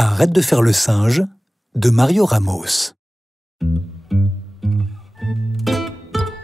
Arrête de faire le singe de Mario Ramos.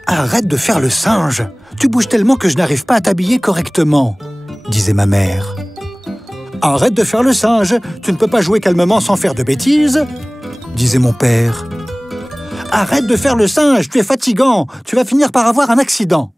Arrête de faire le singe Tu bouges tellement que je n'arrive pas à t'habiller correctement, disait ma mère. Arrête de faire le singe Tu ne peux pas jouer calmement sans faire de bêtises, disait mon père. Arrête de faire le singe, tu es fatigant, tu vas finir par avoir un accident,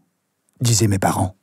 disaient mes parents.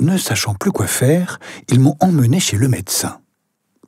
Ne sachant plus quoi faire, ils m'ont emmené chez le médecin.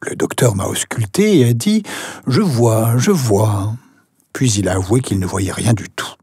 Le docteur m'a ausculté et a dit « Je vois, je vois ». Puis il a avoué qu'il ne voyait rien du tout.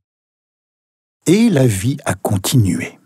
Et la vie a continué.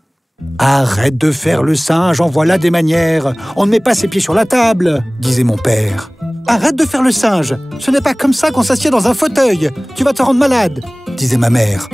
Arrête de faire le singe, en voilà des manières. On ne met pas ses pieds sur la table, disait mon père. Arrête de faire le singe. Ce n'est pas comme ça qu'on s'assied dans un fauteuil. Tu vas te rendre malade, disait ma mère.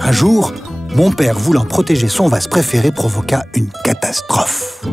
Un jour, mon père, voulant protéger son vase préféré, provoqua une catastrophe.